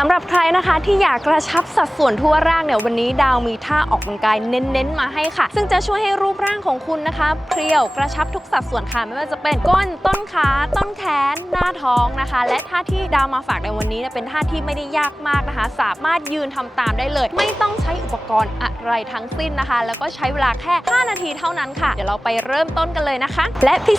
สำหรับใครนะคะที่อยากกระชับสัดส่วนทั่วร่างเนี่ยวันนี้ดาวมีท่าออกกำลังกายเน้นๆ มาให้ค่ะ ซึ่งจะช่วยให้รูปร่างของคุณนะคะเพรียวกระชับทุกสัดส่วนค่ะ ไม่ว่าจะเป็นก้นต้นขาต้นแขน หน้าท้องนะคะ และท่าที่ดาวมาฝากในวันนี้เป็นท่าที่ไม่ได้ยากมากนะคะ สามารถยืนทำตามได้เลย ไม่ต้องใช้อุปกรณ์อะไรทั้งสิ้นนะคะ แล้วก็ใช้เวลาแค่ 5 นาทีเท่านั้นค่ะ เดี๋ยวเราไปเริ่มต้นกันเลยนะคะ และพิ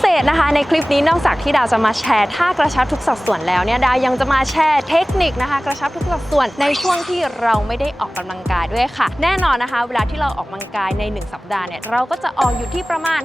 เศษนะคะในคลิปนี้นอกจากที่ดาวจะมาแชร์ท่ากระชับทุกสัดส่วนแล้วเนี่ยดาวยังจะมาแชร์เทคนิคนะคะกระชับทุกสัดส่วนในช่วงที่เราไม่ได้ออกกำลังกายด้วยค่ะ แน่นอนนะคะ เวลาที่เราออกกำลังกายใน 1 สัปดาห์เนี่ยเราก็จะออกอยู่ที่ประมาณ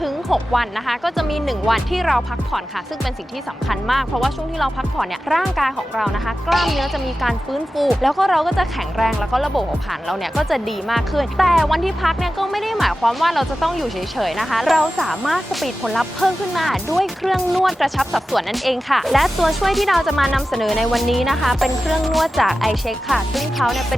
5-6 วันนะคะ ก็จะมี 1 วันที่เราพักผ่อนค่ะ ซึ่งเป็นสิ่งที่สำคัญมาก เพราะว่าช่วงที่เราพักผ่อนเนี่ยร่างกายของเรานะคะ กล้ามเนื้อจะมีการฟื้นฟู แล้วก็เราก็จะแข็งแรงแล้วก็ระบบเผาผลาญเราเนี่ยก็จะดีมากขึ้น แต่วันที่พักเนี่ยก็ไม่ได้หมายความว่าเราจะต้องอยู่เฉยๆนะคะ เราสามารถสปีดผลลัพธ์เพิ่มขึ้นมาด้วยเครื่องนวดกระชับสัดส่วนนั่นเองค่ะ และตัวช่วยที่เราจะมานำเสนอในวันนี้นะคะ เป็นเครื่องนวดจาก i c h e c k ค่ะ ซึ่งเขาเนี่ยเป็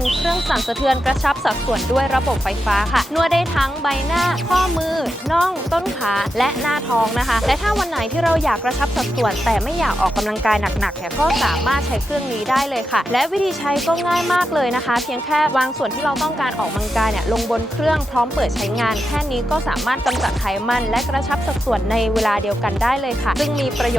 นเครื่องสั่นสะเทือนกระชับ สัดส่วนด้วยระบบไฟฟ้าค่ะ นวดได้ทั้งใบหน้า ข้อมือ น่อง ต้นขา และหน้าท้องนะคะ และถ้าวันไหนที่เราอยากกระชับสัดส่วน แต่ไม่อยากออกกำลังกายหนักๆเนี่ยก็สามารถใช้เครื่องนี้ได้เลยค่ะ และวิธีใช้ก็ง่ายมากเลยนะคะ เพียงแค่วางส่วนที่เราต้องการออกกำลังกายเนี่ยลงบนเครื่องพร้อมเปิดใช้งาน แค่นี้ก็สามารถกำจัดไขมัน และกระชับสัดส่วนในเวลาเดียวกันได้เลยค่ะ ซึ่งมีประโย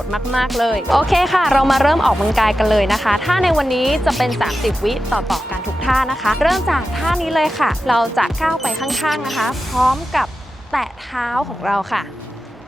ชน์มากๆเลย โอเคค่ะ เรามาเริ่มออกกำลังกายกันเลยนะคะท่าในวันนี้จะเป็น 30 วิต่อต่อๆกัน ท่านะคะ เริ่มจากท่านี้เลยค่ะ เราจะก้าวไปข้างๆนะคะ พร้อมกับแตะเท้าของเราค่ะ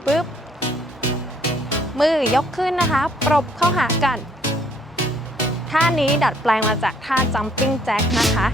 ปึ๊บมือยกขึ้นนะคะ ปรบเข้าหากัน ท่านี้ดัดแปลงมาจากท่า jumping jack นะคะ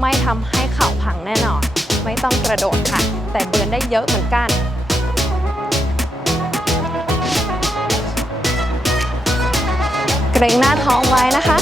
ไม่ทำให้เข่าพังแน่นอน ไม่ต้องกระโดดค่ะ แต่เบิร์นได้เยอะเหมือนกันเกรงหน้าท้องไว้นะคะ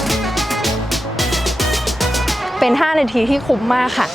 เป็น 5 นาทีที่คุ้มมากค่ะ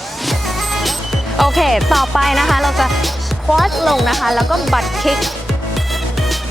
โอเค ต่อไปนะคะเราจะควอตลงนะคะ แล้วก็บัตคิก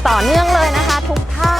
ต่อเนื่องเลยนะคะ ทุกท่า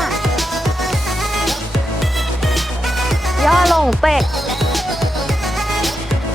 ย่อลงเตะ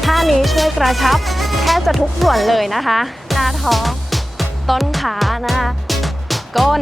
ท่านี้ช่วยกระชับแทบจะทุกส่วนเลยนะคะ หน้าท้อง ต้นขานะคะ ก้น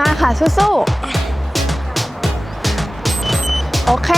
มากค่ะสู้ๆ โอเค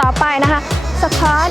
ต่อไปนะคะสควอต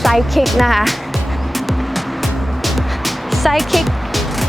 ไซคิกนะคะไซคิก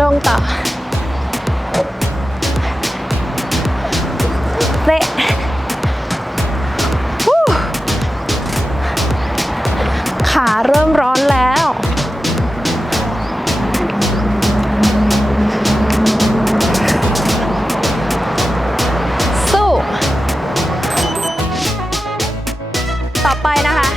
ลงต่อเตะ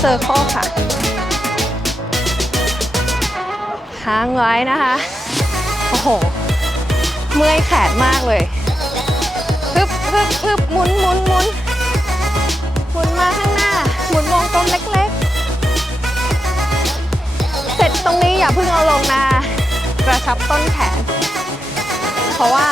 เซอร์ e ค่ะค้างไว้นะคะ โอ้โห เมื่อยแขนมากเลยฮึบฮึบฮึบหมุนหมุนหมุนหมุนมาข้างหน้า หมุนวงกลมเล็กๆ เสร็จตรงนี้อย่าเพิ่งเอาลงนะ กระชับต้นแขน เพราะว่า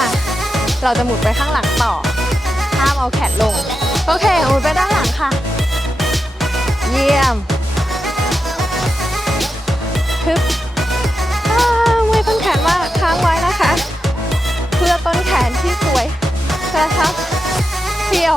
เราจะหมุนไปข้างหลังต่อ ห้ามเอาแขนลง โอเคหมุนไปด้านหลังค่ะ เยี่ยมฮึบอ่าเมื่อยต้นแขนมากค้างไว้นะคะ เพื่อต้นแขนที่สวยกระชับเพียว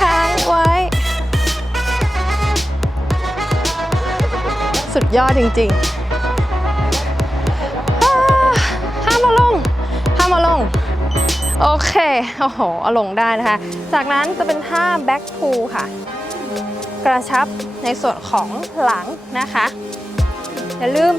ค้างไว้ สุดยอดจริงๆอ่าห้ามเอาลงห้ามเอาลง โอเค โอ้โห เอาลงได้นะคะ จากนั้นจะเป็นท่าแบ็กพูค่ะ กระชับในส่วนของหลังนะคะ อย่าลืม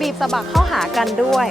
บีบสะบักเข้าหากันด้วย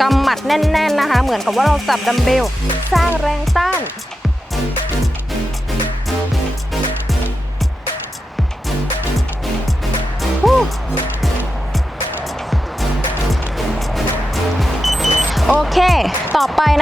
กำหมัดแน่น ๆ นะคะ เหมือนกับว่าเราจับดัมเบล สร้างแรงต้าน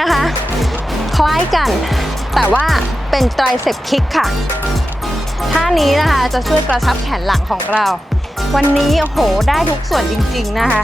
นะคะ คล้ายกัน แต่ว่าเป็นไตรเซ็ปคิกค่ะท่านี้นะคะจะช่วยกระชับแขนหลังของเรา วันนี้โอ้โหได้ทุกส่วนจริง ๆ นะคะ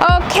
โอเค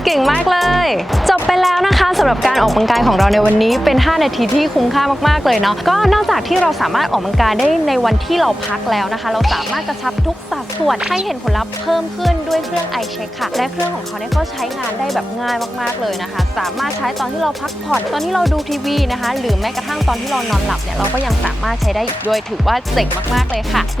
เก่งมากเลย จบไปแล้วนะคะสำหรับการออกกำลังกายของเราในวันนี้เป็น 5 นาทีที่คุ้มค่ามากๆเลยเนาะก็นอกจากที่เราสามารถออกกำลังกายได้ในวันที่เราพักแล้วนะคะ เราสามารถกระชับทุกสัดส่วนให้เห็นผลลัพธ์เพิ่มขึ้นด้วยเครื่อง i check ค่ะ และเครื่องของเขาเนี่ยก็ใช้งานได้แบบง่ายมากๆเลยนะคะ สามารถใช้ตอนที่เราพักผ่อนตอนที่เราดูทีวีนะคะ หรือแม้กระทั่งตอนที่เรานอนหลับเนี่ยเราก็ยังสามารถใช้ได้อีกด้วยถือว่าเจ๋งมากๆเลยค่ะ เ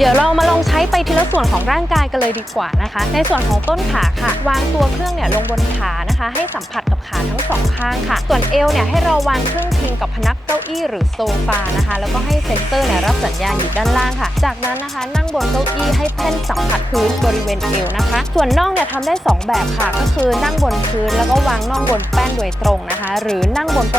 ดี๋ยวเรามาลองใช้ไปทีละส่วนของร่างกายกันเลยดีกว่านะคะ ในส่วนของต้นขาค่ะ วางตัวเครื่องเนี่ยลงบนขานะคะ ให้สัมผัส ขาทั้งสองข้างค่ะ ส่วนเอวเนี่ยให้เราวางเครื่องพิงกับพนักเก้าอี้หรือโซฟานะคะ แล้วก็ให้เซ็นเซอร์เนี่ยรับสัญญาณอยู่ด้านล่างค่ะ จากนั้นนะคะนั่งบนเก้าอี้ให้แผ่นสัมผัสพื้นบริเวณเอวนะคะ ส่วนน่องเนี่ยทำได้สองแบบค่ะ ก็คือนั่งบนพื้นแล้วก็วางน่องบนแป้นโดยตรงนะคะ หรือนั่งบนเก้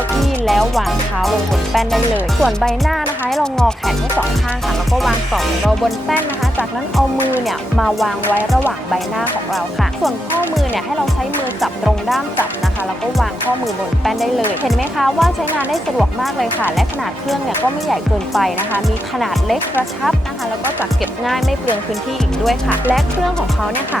าอี้แล้ววางเท้าลงบนแป้นได้เลย ส่วนใบหน้านะคะให้เรางอแขนทั้งสองข้างค่ะ แล้วก็วางศอกของเราบนแป้นนะคะ จากนั้นเอามือเนี่ยมาวางไว้ระหว่างใบหน้าของเราค่ะ ส่วนข้อมือเนี่ยให้เราใช้มือจับตรงด้ามจับนะคะแล้วก็วางข้อมือบนแป้นได้เลย เห็นไหมคะว่าใช้งานได้สะดวกมากเลยค่ะ และขนาดเครื่องเนี่ยก็ไม่ใหญ่เกินไปนะคะ มีขนาดเล็กกระชับนะคะ แล้วก็จัดเก็บง่ายไม่เปลืองพื้นที่อีกด้วยค่ะ และเครื่องของเขาเนี่ยค่ะ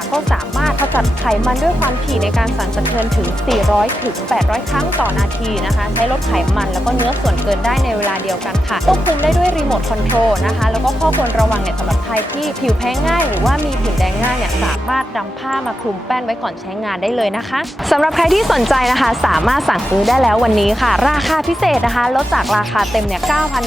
ก็สามารถขจัดไขมันด้วยความถี่ในการสั่นสะเทือนถึง 400 ถึง 800 ครั้งต่อนาทีนะคะ ใช้ลดไขมันแล้วก็เนื้อส่วนเกินได้ในเวลาเดียวกันค่ะควบคุมได้ด้วยรีโมทคอนโทรลนะคะ แล้วก็ข้อควรระวังเนี่ยสำหรับใครที่ผิวแพ้ง่าย หรือว่ามีผื่นแดงง่ายเนี่ยสามารถนำผ้ามาคลุมแป้นไว้ก่อนใช้งานได้เลยนะคะสำหรับใครที่สนใจนะคะ สามารถสั่งซื้อได้แล้ววันนี้ค่ะ ราคาพิเศษนะคะ ลดจากราคาเต็มเนี่ย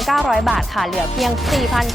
9,900 บาทค่ะ เหลือเพียง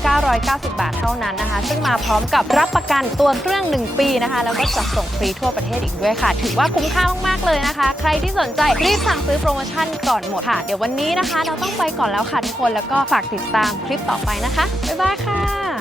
4,990 บาทเท่านั้นนะคะ ซึ่งมาพร้อมกับรับประกันตัวเครื่อง 1 ปีนะคะ แล้วก็จัดส่งฟรีทั่วประเทศอีกด้วยค่ะ ถือว่าคุ้มค่ามากๆเลยนะคะ ใครที่สนใจรีบสั่งซื้อโปรโมชั่นก่อนหมดค่ะ เดี๋ยววันนี้นะคะ เราต้องไปก่อนแล้วค่ะทุกคน แล้วก็ฝากติดตามคลิปต่อไปนะคะ บ๊ายบายค่ะ